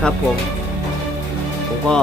ครับผม ผมก็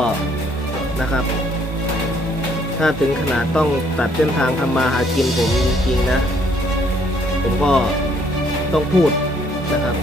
นะครับ ถ้าถึงขนาดต้องตัดเส้นทางทำมาหากินผมจริงๆนะ ผมก็ต้องพูดนะครับ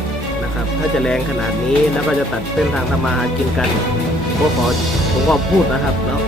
นะครับ ถ้าจะแรงขนาดนี้แล้วก็จะตัดเส้นทางทำมาหากินกันก็ขอผมก็พูดนะครับเนาะ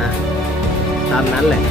นะตามนั้นแหละ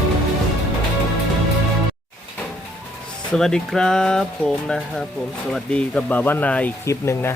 สวัสดีครับผมนะครับผมสวัสดีกับบ่าวนาอีกคลิปหนึ่งนะ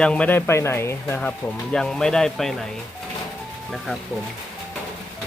ยังไม่ได้ไปไหนนะครับ ผมยังไม่ได้ไปไหนนะครับ ผม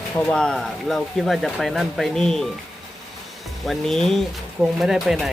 เพราะว่าเราคิดว่าจะไปนั่นไปนี่ วันนี้คงไม่ได้ไปไหน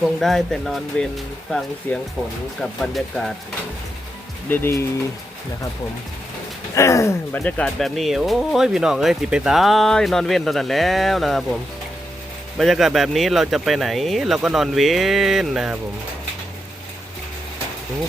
คงได้แต่นอนเวนฟังเสียงฝนกับบรรยากาศดีๆนะครับ ผมบรรยากาศแบบนี้โอ้ยพี่น้องเอ้ยสิไปตายนอนเว้นเท่านั้นแล้วนะครับผม บรรยากาศแบบนี้เราจะไปไหน เราก็นอนเว้นนะครับผม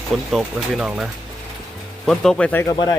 ฝนตกแล้วพี่น้องนะฝนตกไปไสก็บ่ได้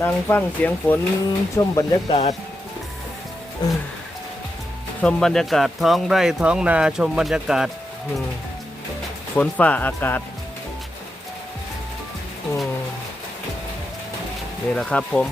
นั่งฟังเสียงฝนชมบรรยากาศชมบรรยากาศท้องไร่ท้องนาชมบรรยากาศฝนฝ่าอากาศนี่แหละครับผม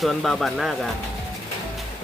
ส่วนบาบันหน้ากะ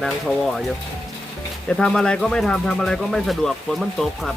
นางพวออยู่ จะทำอะไรก็ไม่ทำทำอะไรก็ไม่สะดวกฝนมันตกครับ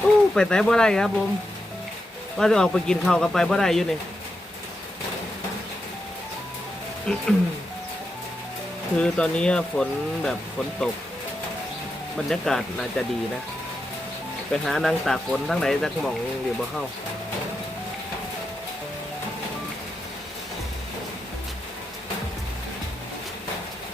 โอ้ไปไหนบ่ได้ครับผมว่าจะออกไปกินข้าวกับไปบ่ได้อยู่นี่คือตอนนี้ฝนแบบฝนตก บรรยากาศน่าจะดีนะ ไปหานางตากฝนทั้งไหนจักหม่องเดี๋ยวบ่เข้า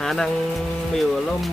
หานางอยู่ร่ม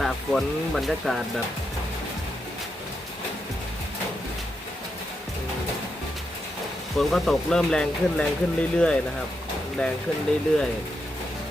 ตากฝนบรรยากาศแบบฝนก็ตกเริ่มแรงขึ้นแรงขึ้นเรื่อยๆนะครับ แรงขึ้นเรื่อย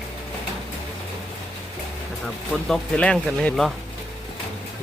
ๆนะครับฝนตกจะแรงกันเห็นเนาะ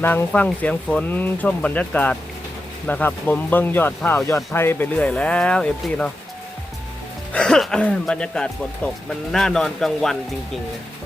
นังฟังเสียงฝนชมบรรยากาศนะครับผมเบิ้งยอดเผายอดไทยไปเรื่อยแล้วเอฟซีเนาะบรรยากาศฝนตกมันน่านอนกลางวันจริงๆ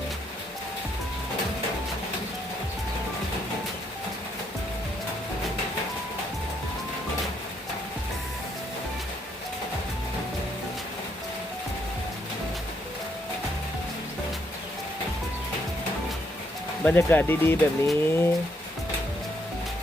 บรรยากาศดีๆ แบบนี้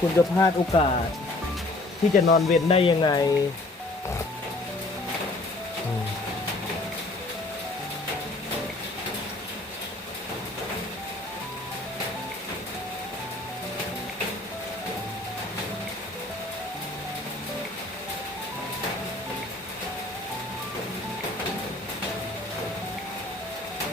คุณจะพลาดโอกาส ที่จะนอนเว้นได้ยังไง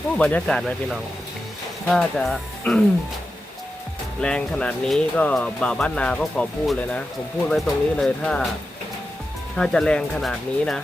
โอ้บรรยากาศไหมพี่น้อง ถ้าจะ แรงขนาดนี้ก็บ่าวบ้านนาก็ขอพูดเลยนะ ผมพูดไว้ตรงนี้เลยถ้า ถ้าจะแรงขนาดนี้นะ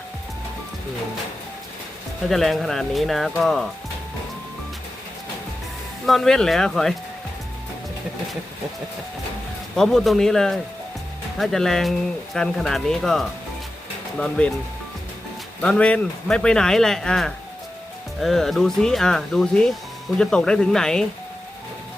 ถ้าจะแรงขนาดนี้นะก็ นอนเว้นเลยอะขอย ขอพูดตรงนี้เลย ถ้าจะแรงกันขนาดนี้ก็นอนเวนนอนเวนไม่ไปไหนแหละอะเออดูซิอะดูซิคุณจะตกได้ถึงไหน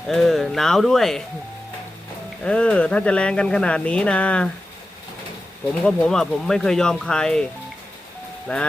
เออหนาวด้วย เออ ถ้าจะแรงกันขนาดนี้นะ ผมก็ผมอะผมไม่เคยยอมใคร นะ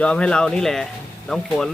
ยอมให้เรานี่แหละ น้องฝน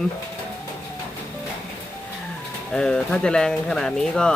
เออถ้าจะแรงกันขนาดนี้ก็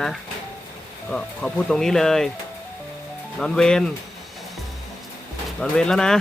นะ ก็ขอพูดตรงนี้เลย นอนเวนนอนเวนแล้วนะ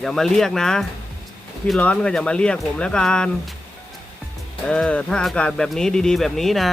อย่ามาเรียกนะ พี่ร้อนก็อย่ามาเรียกผมแล้วกัน เออ ถ้าอากาศแบบนี้ดีๆ แบบนี้นะ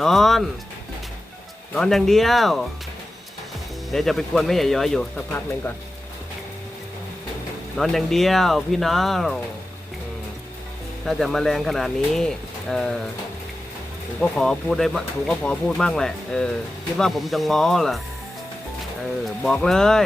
นอน นอนอย่างเดียว เดี๋ยวจะไปกวนไม่ใหญ่ย้อยอยู่สักพักหนึ่งก่อน นอนอย่างเดียวพี่น้องถ้าจะมาแรงขนาดนี้ เออผมก็ขอพูดได้ผมก็ขอพูดมั่งแหละ เออ คิดว่าผมจะง้อเหรอ เออ บอกเลย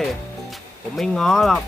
ผมไม่ง้อหรอก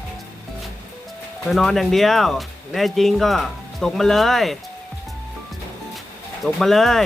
ไปนอนอย่างเดียว แน่จริงก็ตกมาเลย ตกมาเลย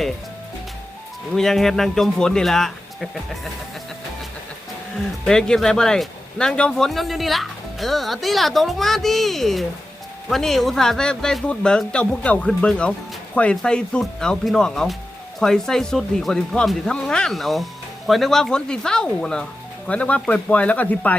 มึงยังเห็ดนางจมฝนนี่ละไปกินอะไรบ่ได้นางจมฝนนั่นอยู่นี่ละเออเอาตีล่ะตกลงมาที่วันนี้อุตส่าห์ใส่ใส่สุดเบิงเจ้าพวกเจ้าขึ้นเบิงเอาข่อยใส่สุดเอาพี่น้องเอาข่อยใส่สุดที่ข่อยที่พร้อมที่ทำงานเอาข่อยนึกว่าฝนสิเศร้าเนาะ ข่อยนึกว่าปล่อยๆแล้วก็สิไป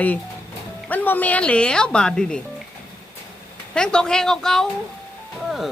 มันบ่แม่นแล้วบาดดินี่แห้งตกแห้งเอาเก่าเออ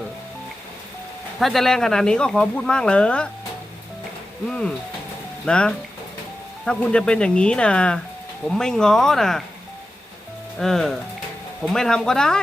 ถ้าจะแรงขนาดนี้ก็ขอพูดมากเลย อืม นะ ถ้าคุณจะเป็นอย่างนี้นะ ผมไม่ง้อนะ เออ ผมไม่ทำก็ได้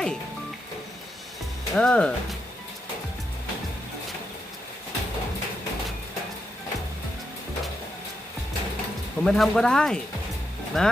เออผมไม่ทำก็ได้ นะ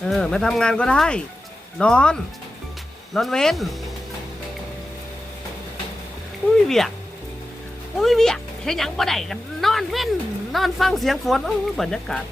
เออไม่ทำงานก็ได้ นอน นอนเว้นอุ้ยเบียกอุ้ยเบียกเห็นยังบ่ได้กันนอนเว้นนอนฟังเสียงฝนโอ้บรรยากาศ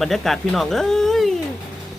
บรรยากาศพี่น้องเอ้ย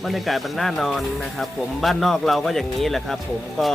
บรรยากาศมันน่านอนนะครับ ผมบ้านนอกเราก็อย่างนี้แหละครับ ผมก็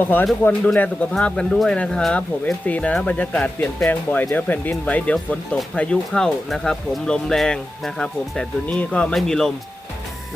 ก็ขอให้ทุกคนดูแลสุขภาพกันด้วยนะครับ ผม FC นะ บรรยากาศเปลี่ยนแปลงบ่อยเดี๋ยวแผ่นดินไหวเดี๋ยวฝนตกพายุเข้านะครับ ผมลมแรงนะครับ ผมแต่ตัวนี้ก็ไม่มีลม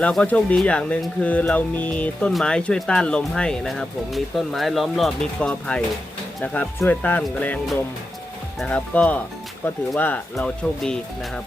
เราก็โชคดีอย่างหนึ่งคือเรามีต้นไม้ช่วยต้านลมให้นะครับ ผมมีต้นไม้ล้อมรอบมีกอไผ่นะครับ ช่วยต้านแรงลมนะครับ ก็ก็ถือว่าเราโชคดีนะครับ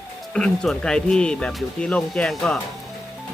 ส่วนใครที่แบบอยู่ที่โล่งแจ้งก็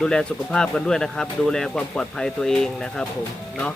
ดูแลสุขภาพกันด้วยนะครับ ดูแลความปลอดภัยตัวเองนะครับ ผมเนาะ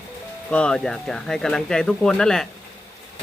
ก็อยากจะให้กำลังใจทุกคนนั่นแหละ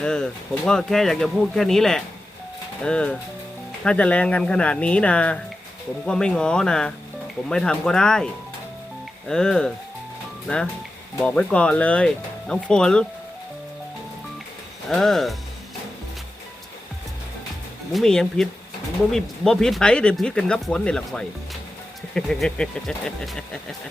เออ ผมก็แค่อยากจะพูดแค่นี้แหละ เออ ถ้าจะแรงกันขนาดนี้นะ ผมก็ไม่ง้อนะ ผมไม่ทำก็ได้ เออ นะ บอกไว้ก่อนเลย น้องฝน เออมุมียังพิษมุมีบ่พิษไผเดี๋ยวพิษกันกับฝนนี่แหละข่อย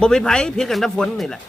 บ่พิษไผพิษกันกับฝนนี่แหละ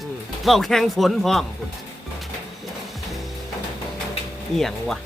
อืมเว้าแข่งฝนพร้อมคุณเอียงวะ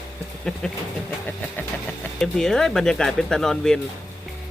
เอฟซีเอ้ยบรรยากาศเป็นตะนอนเวน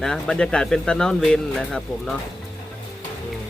นะบรรยากาศเป็นตะนอนเวนนะครับผมเนาะอืม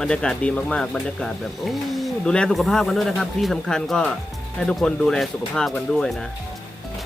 บรรยากาศดีมากๆ บรรยากาศแบบโอ้ดูแลสุขภาพกันด้วยนะครับ ที่สำคัญก็ให้ทุกคนดูแลสุขภาพกันด้วยนะ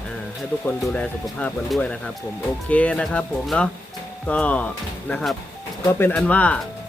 อ่าให้ทุกคนดูแลสุขภาพกันด้วยนะครับ ผมโอเคนะครับ ผมเนาะก็นะครับ ก็เป็นอันว่า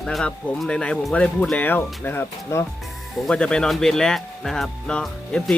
นะครับ ผมไหนๆผมก็ได้พูดแล้วนะครับเนาะผมก็จะไปนอนเวรแล้วนะครับเนาะ FC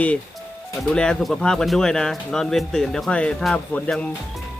ก็ดูแลสุขภาพกันด้วยนะ นอนเว้นตื่นเดี๋ยวค่อยถ้าฝนยัง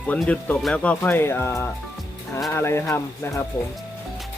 ฝนหยุดตกแล้วก็ค่อยอหาอะไรทำนะครับผม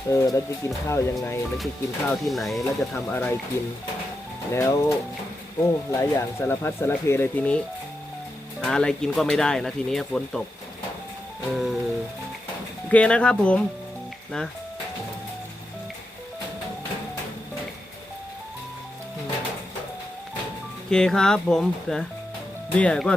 เออแล้วจะกินข้าวยังไง แล้วจะกินข้าวที่ไหน แล้วจะทำอะไรกิน แล้วโอ้หลายอย่างสารพัดสารเพเลยทีนี้ หาอะไรกินก็ไม่ได้นะทีนี้ฝนตกเออโอเคนะครับผม นะโอเคครับผมนะเนี่ยก็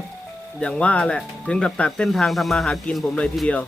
อย่างว่าแหละ ถึงกับตัดเส้นทางทำมาหากินผมเลยทีเดียว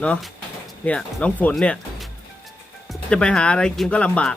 เนาะเนี่ยน้องฝนเนี่ย จะไปหาอะไรกินก็ลำบาก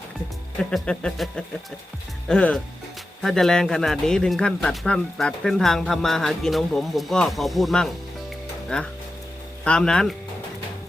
เออ ถ้าจะแรงขนาดนี้ถึงขั้นตัดท่านตัดเส้นทางทำมาหากินของผม ผมก็ขอพูดมั่งนะ ตามนั้น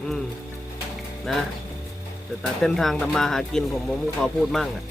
อืม นะแต่เส้นทางทำมาหากินผมผมขอพูดมั่งอะ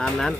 ตามนั้น